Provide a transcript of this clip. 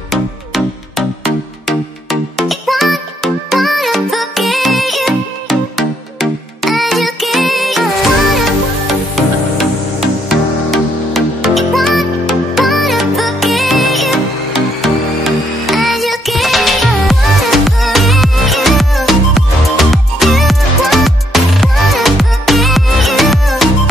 you